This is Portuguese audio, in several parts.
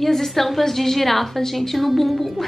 E as estampas de girafa, gente, no bumbum.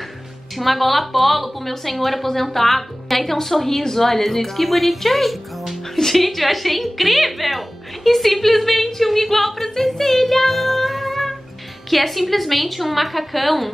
Uma gola polo pro meu senhor aposentado. E aí tem um sorriso, olha, gente, que bonitinho. Gente, eu achei incrível. E simplesmente um igual pra Cecília. Que é simplesmente um macacão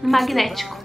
magnético.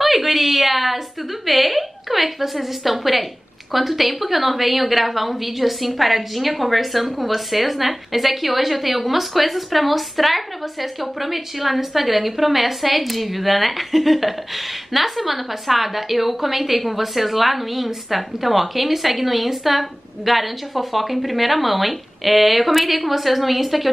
Oi, gurias! Tudo bem? Como é que vocês estão por aí? Quanto tempo que eu não venho gravar um vídeo assim paradinha conversando com vocês, né? Mas é que hoje eu tenho algumas coisas pra mostrar pra vocês que eu prometi lá no Instagram e promessa é dívida, né? Na semana passada eu comentei com vocês lá no Insta, então ó, quem me segue no Insta garante a fofoca em primeira mão, hein? É, eu comentei com vocês no Insta que eu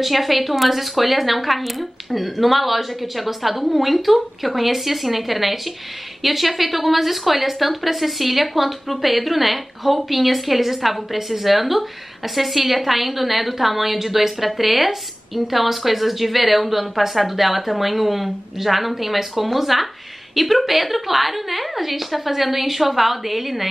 tinha feito umas escolhas, né, um carrinho, numa loja que eu tinha gostado muito, que eu conhecia assim na internet, e eu tinha feito algumas escolhas, tanto pra Cecília quanto pro Pedro, né, roupinhas que eles estavam precisando. A Cecília tá indo, né, do tamanho de 2 para 3, então as coisas de verão do ano passado dela, tamanho 1, já não tem mais como usar. E pro Pedro, claro, né, a gente tá fazendo o enxoval dele, né,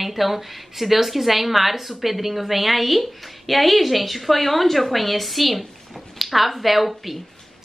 então se Deus quiser em março o Pedrinho vem aí. E aí, gente, foi onde eu conheci a Velp,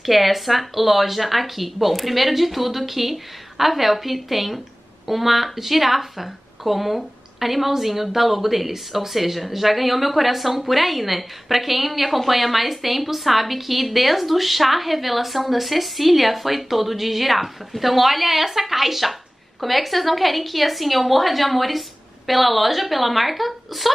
que é essa loja aqui. Bom, primeiro de tudo que a Velp tem uma girafa como animalzinho da logo deles. Ou seja, já ganhou meu coração por aí, né? Pra quem me acompanha mais tempo sabe que desde o chá revelação da Cecília foi todo de girafa. Então olha essa caixa! Como é que vocês não querem que, assim, eu morra de amores pela loja, pela marca, só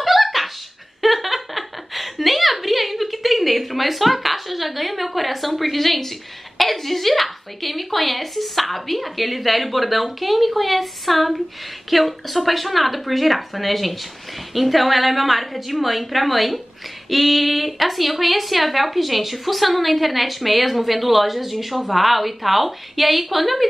pela caixa? Nem abri ainda o que tem dentro, mas só a caixa já ganha meu coração, porque, gente, é de girafa. E quem me conhece sabe, aquele velho bordão, quem me conhece sabe que eu sou apaixonada por girafa, né, gente? Então ela é minha marca de mãe pra mãe. E assim, eu conheci a Velp, gente, fuçando na internet mesmo, vendo lojas de enxoval e tal. E aí, quando eu me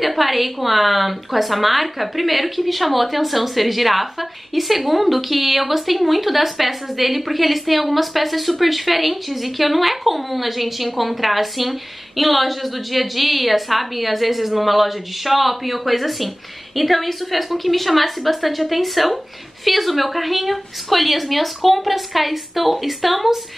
deparei com, a, com essa marca, primeiro que me chamou a atenção ser girafa, e segundo que eu gostei muito das peças dele, porque eles têm algumas peças super diferentes e que não é comum a gente encontrar assim em lojas do dia a dia, sabe? Às vezes numa loja de shopping ou coisa assim. Então isso fez com que me chamasse bastante atenção. Fiz o meu carrinho, escolhi as minhas compras, cá estou, estamos.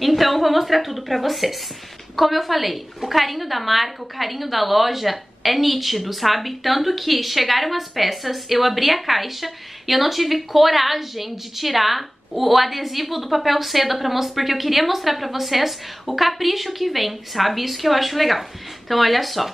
Então vou mostrar tudo pra vocês. Como eu falei, o carinho da marca, o carinho da loja é nítido, sabe? Tanto que chegaram as peças, eu abri a caixa e eu não tive coragem de tirar o, adesivo do papel seda para mostrar, porque eu queria mostrar pra vocês o capricho que vem, sabe? Isso que eu acho legal. Então olha só,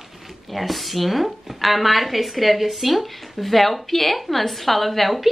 é assim, a marca escreve assim, Velpie, mas fala Velp.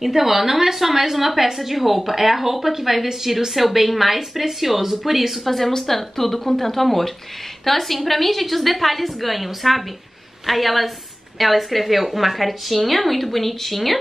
Então, ó, não é só mais uma peça de roupa, é a roupa que vai vestir o seu bem mais precioso, por isso fazemos tudo com tanto amor. Então, assim, pra mim, gente, os detalhes ganham, sabe? Aí elas, ela escreveu uma cartinha muito bonitinha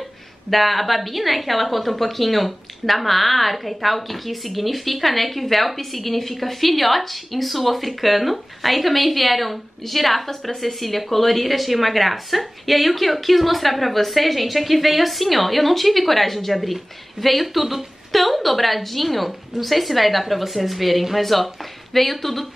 da Babi, né, que ela conta um pouquinho da marca e tal, o que que significa, né, que Velp significa filhote em sul-africano. Aí também vieram girafas pra Cecília colorir, achei uma graça. E aí o que eu quis mostrar pra você, gente, é que veio assim, ó, eu não tive coragem de abrir. Veio tudo tão dobradinho, não sei se vai dar pra vocês verem, mas ó, veio tudo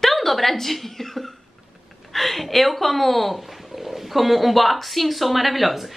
tão dobradinho. Eu como, como unboxing sou maravilhosa.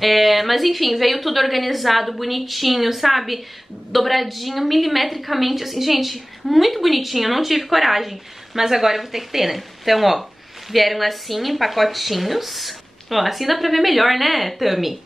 É, mas enfim, veio tudo organizado, bonitinho, sabe? Dobradinho, milimetricamente, assim, gente, muito bonitinho, eu não tive coragem, mas agora eu vou ter que ter, né? Então, ó, vieram assim, em pacotinhos. Ó, assim dá pra ver melhor, né, Tami?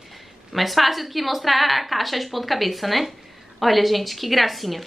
Mais fácil do que mostrar a caixa de ponta cabeça, né? Olha, gente, que gracinha.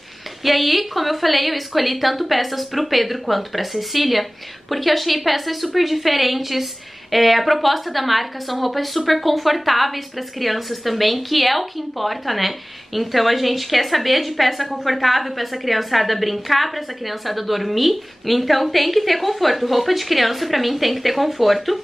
E aí, como eu falei, eu escolhi tanto peças pro Pedro quanto pra Cecília, porque eu achei peças super diferentes, é, a proposta da marca são roupas super confortáveis para as crianças também, que é o que importa, né? Então a gente quer saber de peça confortável para essa criançada brincar, para essa criançada dormir. Então tem que ter conforto. Roupa de criança para mim tem que ter conforto.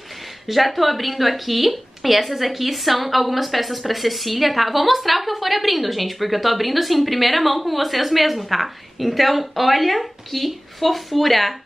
Já tô abrindo aqui. E essas aqui são algumas peças pra Cecília, tá? Vou mostrar o que eu for abrindo, gente, porque eu tô abrindo assim em primeira mão com vocês mesmo, tá? Então, olha que fofura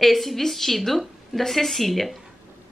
esse vestido da Cecília.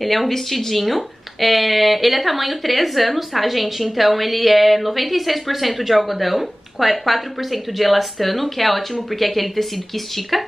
Ele é um vestidinho. É, ele é tamanho 3 anos, tá, gente? Então ele é 96% de algodão, 4% de elastano, que é ótimo porque é aquele tecido que estica.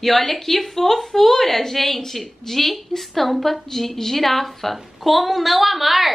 E olha que fofura, gente, de estampa de girafa. Como não amar?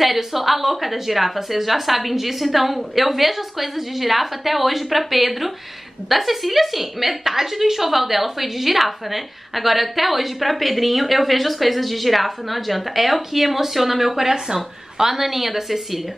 Sério, eu sou a louca da girafa, vocês já sabem disso, então eu vejo as coisas de girafa até hoje pra Pedro. Da Cecília, assim, metade do enxoval dela foi de girafa, né? Agora, até hoje, pra Pedrinho, eu vejo as coisas de girafa, não adianta. É o que emociona meu coração. Ó a naninha da Cecília.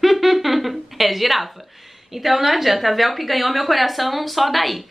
é girafa. Então não adianta, a Velp ganhou meu coração só daí.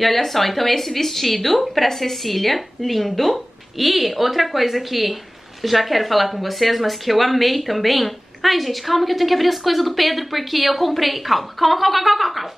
E olha só, então esse vestido pra Cecília, lindo. E outra coisa que já quero falar com vocês, mas que eu amei também... Ai, gente, calma que eu tenho que abrir as coisas do Pedro, porque eu comprei... Calma, calma, calma, calma, calma, calma.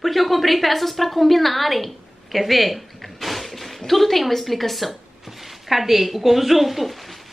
Porque eu comprei peças pra combinarem. Quer ver? Tudo tem uma explicação. Cadê o conjunto?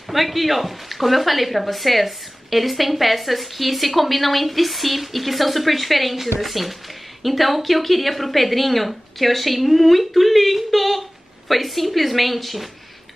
Aqui, ó. Como eu falei pra vocês, eles têm peças que se combinam entre si e que são super diferentes, assim. Então, o que eu queria pro Pedrinho, que eu achei muito lindo, foi simplesmente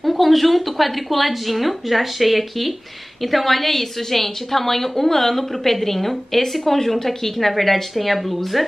um conjunto quadriculadinho, já achei aqui. Então, olha isso, gente, tamanho um ano pro Pedrinho. Esse conjunto aqui, que na verdade tem a blusa.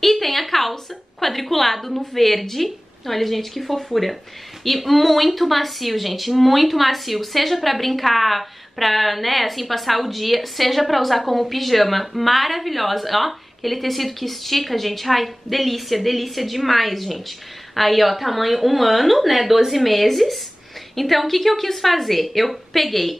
E tem a calça, quadriculado no verde. Olha, gente, que fofura. E muito macio, gente, muito macio. Seja pra brincar, pra, né, assim, passar o dia, seja pra usar como pijama. Maravilhosa, ó. Aquele tecido que estica, gente, ai, delícia, delícia demais, gente. Aí, ó, tamanho um ano, né, 12 meses. Então, o que que eu quis fazer? Eu peguei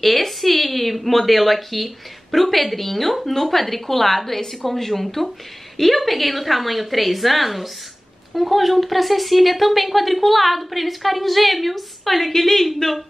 esse modelo aqui pro Pedrinho, no quadriculado, esse conjunto. E eu peguei no tamanho 3 anos um conjunto pra Cecília também quadriculado, pra eles ficarem gêmeos. Olha que lindo!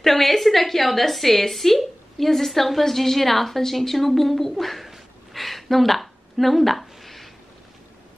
Então esse daqui é o da Ceci. E as estampas de girafa, gente, no bumbum. Não dá, não dá.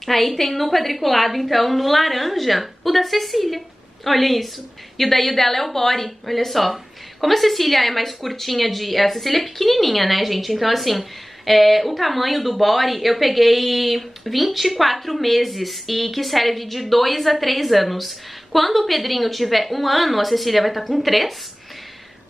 Aí tem no quadriculado, então, no laranja, o da Cecília. Olha isso. E daí o dela é o body, olha só. Como a Cecília é mais curtinha de... A Cecília é pequenininha, né, gente? Então, assim, é, o tamanho do body eu peguei 24 meses e que serve de 2 a 3 anos. Quando o Pedrinho tiver um ano, a Cecília vai estar tá com 3.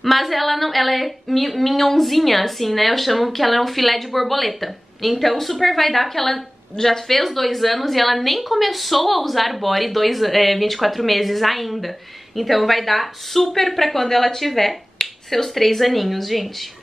Mas ela não, ela é minhonzinha, assim, né? Eu chamo que ela é um filé de borboleta. Então super vai dar que ela já fez dois anos e ela nem começou a usar body dois, é, 24 meses ainda. Então vai dar super pra quando ela tiver seus três aninhos, gente.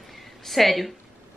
Sério.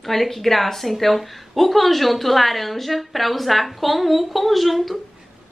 Olha que graça, então, o conjunto laranja para usar com o conjunto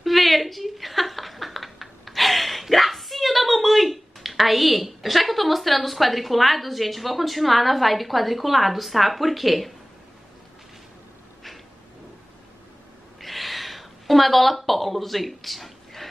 verde. Gracinha da mamãe! Aí, já que eu tô mostrando os quadriculados, gente, vou continuar na vibe quadriculados, tá? Por quê? Uma gola polo, gente.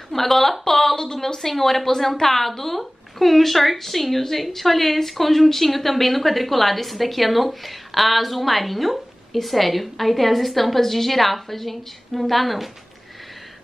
Uma gola polo do meu senhor aposentado com um shortinho, gente. Olha esse conjuntinho também no quadriculado. Esse daqui é no azul marinho. E sério, aí tem as estampas de girafa, gente. Não dá não.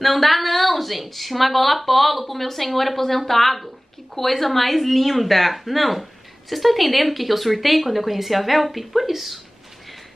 Não dá não, gente. Uma gola polo pro meu senhor aposentado. Que coisa mais linda. Não. Vocês estão entendendo o que, que eu surtei quando eu conheci a Velp? Por isso.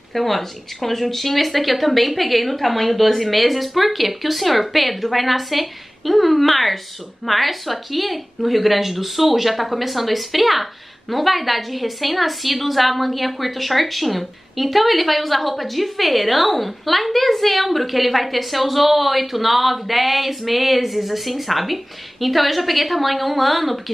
Então, ó, gente, conjuntinho. Esse daqui eu também peguei no tamanho 12 meses. Por quê? Porque o senhor Pedro vai nascer em março. Março aqui no Rio Grande do Sul já tá começando a esfriar. Não vai dar de recém-nascido usar manguinha curta shortinho. Então ele vai usar roupa de verão lá em dezembro, que ele vai ter seus 8, 9, 10 meses, assim, sabe? Então eu já peguei tamanho um ano, porque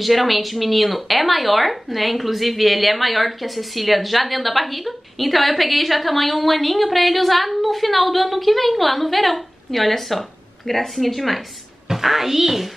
geralmente menino é maior, né? Inclusive ele é maior do que a Cecília já dentro da barriga. Então eu peguei já tamanho um aninho pra ele usar no final do ano que vem, lá no verão. E olha só, gracinha demais. Aí,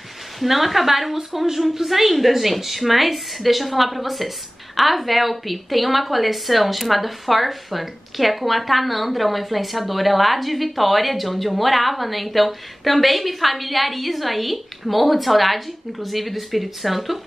não acabaram os conjuntos ainda, gente, mas deixa eu falar pra vocês. A Velp tem uma coleção chamada For Fun, que é com a Tanandra, uma influenciadora lá de Vitória, de onde eu morava, né? Então, também me familiarizo aí, morro de saudade, inclusive do Espírito Santo.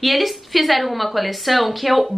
E eles fizeram uma coleção que eu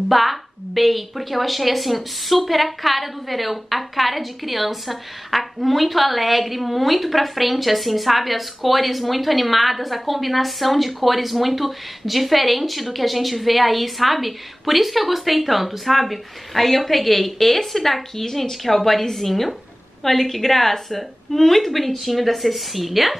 babei, porque eu achei assim super a cara do verão, a cara de criança, a, muito alegre, muito pra frente assim, sabe? As cores muito animadas, a combinação de cores muito diferente do que a gente vê aí, sabe? Por isso que eu gostei tanto, sabe? Aí eu peguei esse daqui, gente, que é o bodyzinho. Olha que graça! Muito bonitinho da Cecília.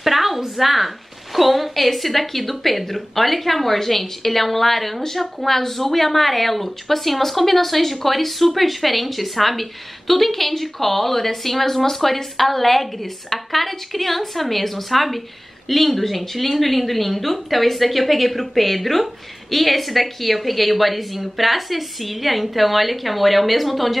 Pra usar com esse daqui do Pedro. Olha que amor, gente. Ele é um laranja com azul e amarelo. Tipo assim, umas combinações de cores super diferentes, sabe? Tudo em candy color, assim, mas umas cores alegres. A cara de criança mesmo, sabe? Lindo, gente, lindo, lindo, lindo. Então esse daqui eu peguei pro Pedro e esse daqui eu peguei o bodyzinho pra Cecília. Então olha que amor, é o mesmo tom de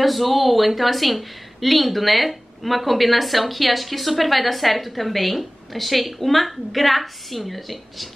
azul. Então assim, lindo, né? Uma combinação que acho que super vai dar certo também. Achei uma gracinha, gente.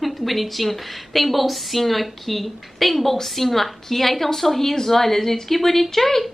Muito bonitinho. Tem bolsinho aqui, tem bolsinho aqui, aí tem um sorriso, olha, gente, que bonitinho.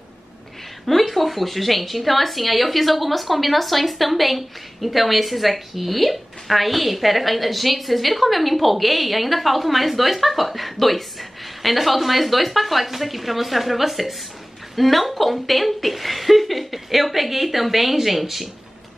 Muito fofucho, gente. Então, assim, aí eu fiz algumas combinações também. Então, esses aqui. Aí, pera, ainda, gente, vocês viram como eu me empolguei? Ainda faltam mais dois pacotes. Dois. Ainda faltam mais dois pacotes aqui pra mostrar pra vocês. Não contente, eu peguei também, gente,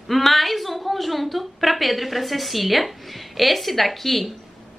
mais um conjunto pra Pedro e pra Cecília. Esse daqui,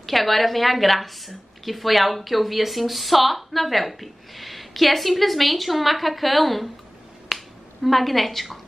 que agora vem a graça, que foi algo que eu vi, assim, só na Velp. Que é simplesmente um macacão magnético.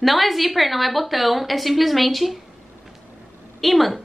Não é zíper, não é botão, é simplesmente imã.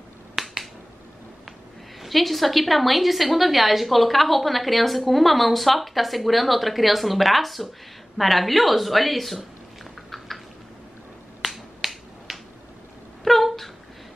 Gente, isso aqui pra mãe de segunda viagem, colocar a roupa na criança com uma mão só, que tá segurando a outra criança no braço, maravilhoso, olha isso.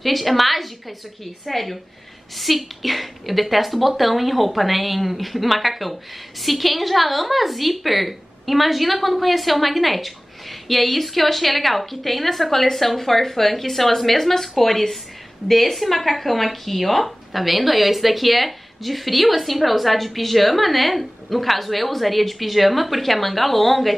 Gente, é mágica isso aqui, sério. Se... Eu detesto botão em roupa, né, em, em macacão. Se quem já ama zíper Imagina quando conheceu o magnético. E é isso que eu achei legal, que tem nessa coleção For Fun, que são as mesmas cores desse macacão aqui, ó. Tá vendo? Aí, esse daqui é de frio, assim, pra usar de pijama, né? No caso, eu usaria de pijama, porque é manga longa e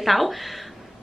tal.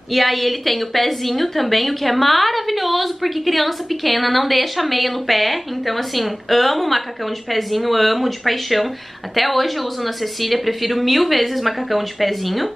E aí ele tem o pezinho também, o que é maravilhoso, porque criança pequena não deixa meia no pé. Então, assim, amo macacão de pezinho, amo de paixão. Até hoje eu uso na Cecília, prefiro mil vezes macacão de pezinho.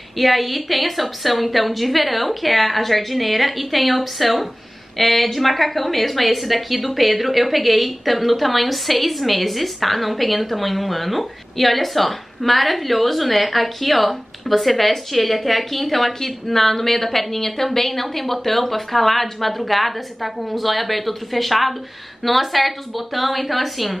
E aí tem essa opção, então, de verão, que é a jardineira, e tem a opção é, de macacão mesmo, é esse daqui do Pedro, eu peguei no tamanho 6 meses, tá? Não peguei no tamanho 1 ano. E olha só, maravilhoso, né? Aqui, ó, você veste ele até aqui, então aqui na, no meio da perninha também não tem botão pra ficar lá de madrugada, você tá com um zóio aberto, outro fechado, não acerta os botões, então assim,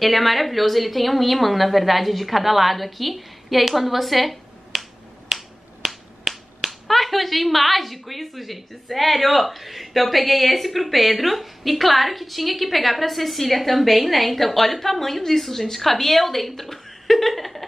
ele é maravilhoso, ele tem um imã, na verdade, de cada lado aqui, e aí quando você Ai, eu achei mágico isso, gente, sério. Então eu peguei esse pro Pedro e claro que tinha que pegar pra Cecília também, né? Então olha o tamanho disso, gente, cabe eu dentro.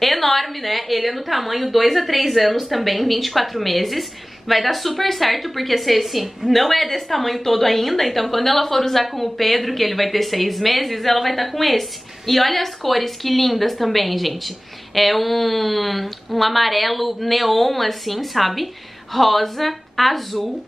Enorme, né? Ele é no tamanho 2 a 3 anos também, 24 meses. Vai dar super certo, porque se esse não é desse tamanho todo ainda, então quando ela for usar com o Pedro, que ele vai ter 6 meses, ela vai estar tá com esse. E olha as cores, que lindas também, gente. É um, um amarelo neon, assim, sabe? Rosa, azul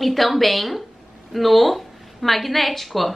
e também no magnético, ó.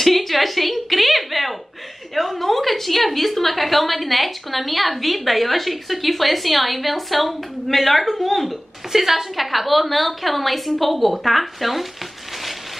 Gente, eu achei incrível! Eu nunca tinha visto macacão magnético na minha vida e eu achei que isso aqui foi assim, ó, a invenção melhor do mundo. Vocês acham que acabou? Não, porque a mamãe se empolgou, tá? Então,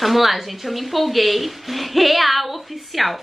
vamos lá, gente. Eu me empolguei. Real, oficial.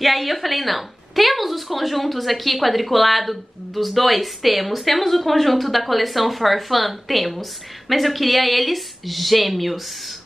E aí eu falei, não. Temos os conjuntos aqui quadriculado dos dois? Temos. Temos o conjunto da coleção For Fun? Temos. Mas eu queria eles gêmeos.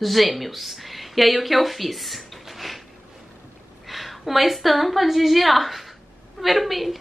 Gêmeos. E aí o que eu fiz? Uma estampa de girafa vermelha.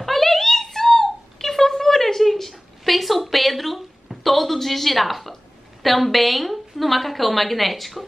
Olha isso! Que fofura, gente! Pensa o Pedro todo de girafa. Também no macacão magnético.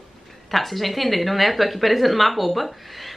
Tá, vocês já entenderam, né? Tô aqui parecendo uma boba.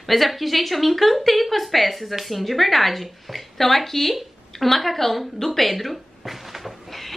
Mas é porque, gente, eu me encantei com as peças, assim, de verdade. Então aqui, o macacão do Pedro.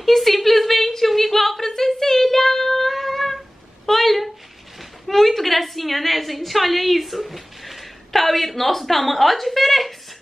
E simplesmente um igual pra Cecília. Olha. Muito gracinha, né, gente? Olha isso. Tá, nossa, o tamanho... Olha a diferença.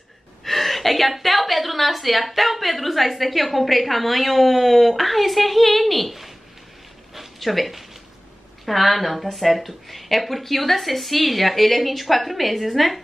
É que até o Pedro nascer, até o Pedro usar esse daqui, eu comprei tamanho... Ah, esse é RN. Deixa eu ver. Ah, não, tá certo. É porque o da Cecília, ele é 24 meses, né?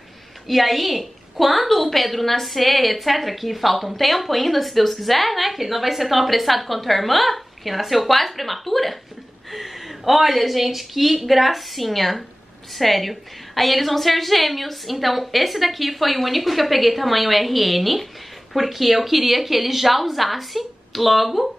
E aí, quando o Pedro nascer, etc, que falta um tempo ainda, se Deus quiser, né? Que ele não vai ser tão apressado quanto a irmã, que nasceu quase prematura. Olha, gente, que gracinha. Sério. Aí eles vão ser gêmeos. Então esse daqui foi o único que eu peguei tamanho RN, porque eu queria que ele já usasse logo.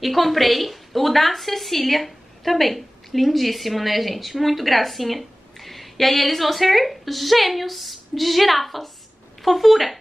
E comprei o da Cecília também. Lindíssimo, né, gente? Muito gracinha. E aí eles vão ser gêmeos de girafas. Fofura!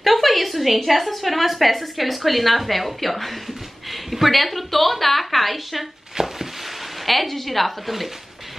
Então foi isso, gente. Essas foram as peças que eu escolhi na Velp, ó. E por dentro toda a caixa é de girafa também.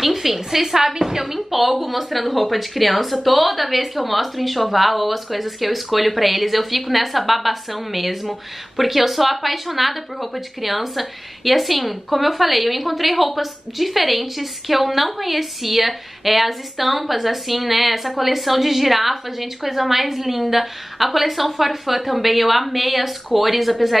Enfim, vocês sabem que eu me empolgo mostrando roupa de criança. Toda vez que eu mostro enxoval ou as coisas que eu escolho pra eles, eu fico nessa babação mesmo. Porque eu sou apaixonada por roupa de criança. E assim, como eu falei, eu encontrei roupas diferentes que eu não conhecia. É, as estampas, assim, né? Essa coleção de girafa, gente, coisa mais linda. A coleção Forfã também, eu amei as cores, apesar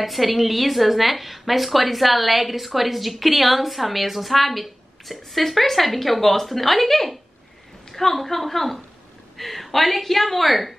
de serem lisas, né? Mas cores alegres, cores de criança mesmo, sabe? Vocês percebem que eu gosto, né? Olha aqui. Calma, calma, calma. Olha aqui, amor.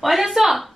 Olha só.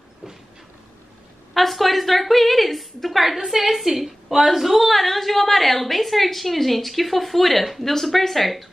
As cores do arco-íris do quarto da Ceci. O azul, o laranja e o amarelo. Bem certinho, gente. Que fofura. Deu super certo.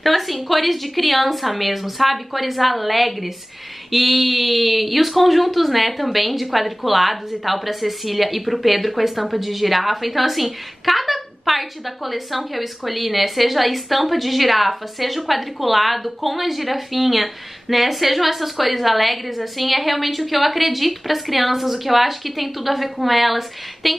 Então, assim, cores de criança mesmo, sabe? Cores alegres. E, e os conjuntos, né, também de quadriculados e tal pra Cecília e pro Pedro com a estampa de girafa. Então, assim, cada parte da coleção que eu escolhi, né, seja a estampa de girafa, seja o quadriculado com a girafinha, né, sejam essas cores alegres assim, é realmente o que eu acredito para as crianças, o que eu acho que tem tudo a ver com elas. Tem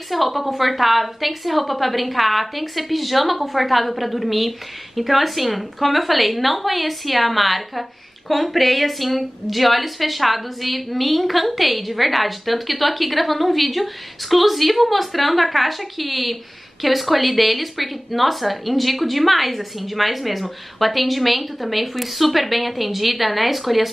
que ser roupa confortável, tem que ser roupa para brincar, tem que ser pijama confortável para dormir. Então assim, como eu falei, não conhecia a marca, comprei assim de olhos fechados e me encantei de verdade, tanto que tô aqui gravando um vídeo exclusivo mostrando a caixa que que eu escolhi deles, porque, nossa, indico demais, assim, demais mesmo. O atendimento também, fui super bem atendida, né, escolhi as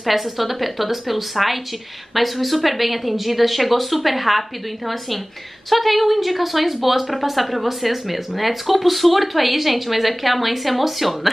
peças toda, todas pelo site, mas fui super bem atendida, chegou super rápido, então, assim, só tenho indicações boas pra passar pra vocês mesmo, né. Desculpa o surto aí, gente, mas é que a mãe se emociona.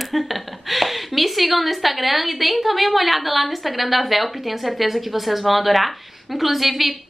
Me sigam no Instagram e deem também uma olhada lá no Instagram da Velp, tenho certeza que vocês vão adorar. Inclusive,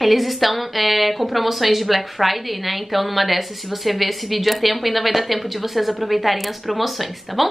eles estão é, com promoções de Black Friday, né? Então numa dessas, se você vê esse vídeo a tempo, ainda vai dar tempo de vocês aproveitarem as promoções, tá bom?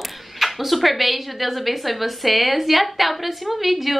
Um super beijo, Deus abençoe vocês e até o próximo vídeo!